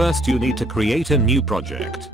First you need to create a new project.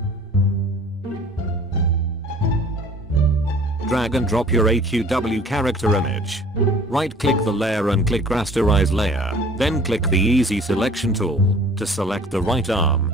Drag and drop your AQW character image. Right click the layer and click rasterize layer, then click the easy selection tool to select the right arm.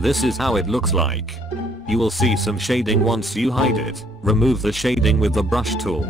This is how it looks like. You will see some shading once you hide it. Remove the shading with the brush tool.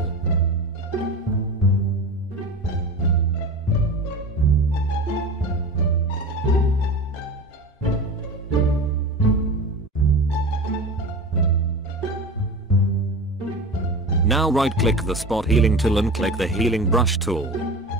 Now right click the spot healing tool and click the healing brush tool.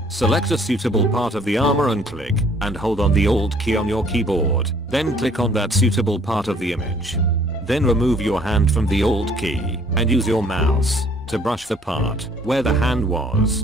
Select a suitable part of the armor and click, and hold on the alt key on your keyboard, then click on that suitable part of the image. Then remove your hand from the alt key, and use your mouse, to brush the part, where the hand was.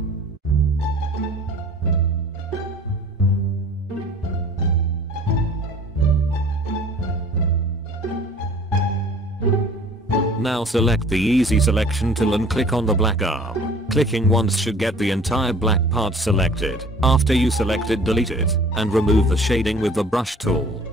Now select the easy selection tool and click on the black arm. Clicking once should get the entire black part selected. After you select it delete it, and remove the shading with the brush tool.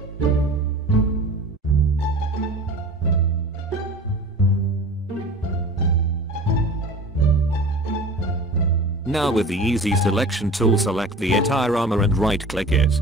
Now with the easy selection tool select the entire armor and right click it.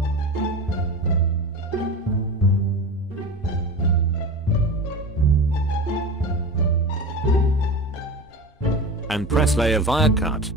and press layer via cut.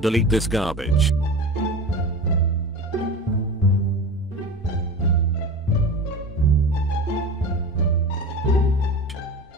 Delete this garbage.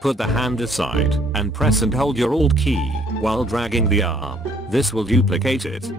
Put the hand aside and press and hold your alt key while dragging the arm. This will duplicate it.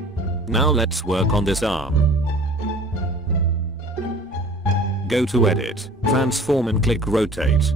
Now let's work on this arm. Go to edit, transform and click rotate.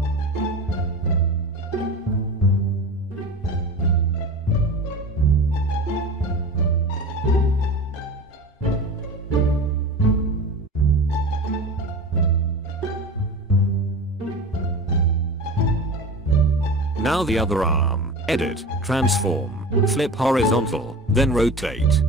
Now the other arm. Edit, transform, flip horizontal, then rotate.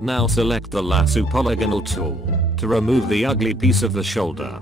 Now select the lasso polygonal tool to remove the ugly piece of the shoulder.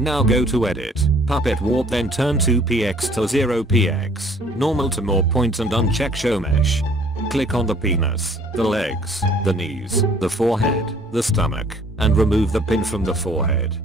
Now go to edit, puppet warp then turn 2px to 0px, normal to more points and uncheck show mesh. Click on the penis, the legs, the knees, the forehead, the stomach, and remove the pin from the forehead.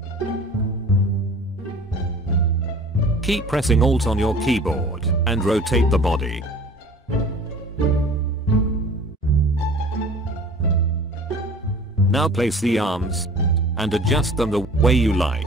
Keep pressing alt on your keyboard and rotate the body. Now place the arms and adjust them the way you like.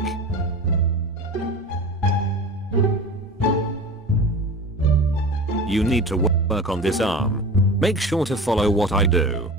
You need to work on this arm. Make sure to follow what I do.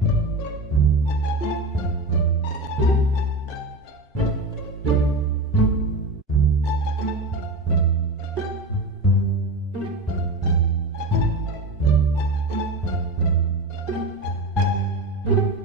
You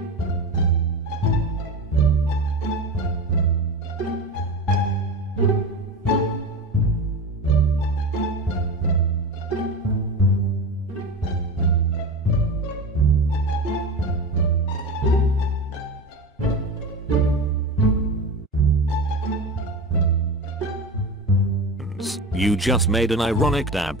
You just made an ironic dab.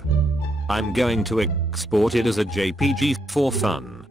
I'm going to export it as a JPG for fun.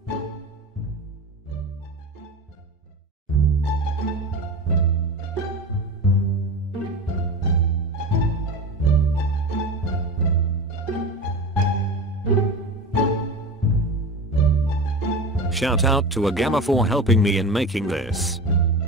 Shout out to Agama for helping me in making this.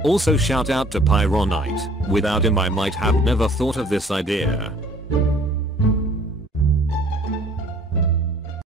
Also shout out to Pyronite, without him I might have never thought of this idea. Thank you.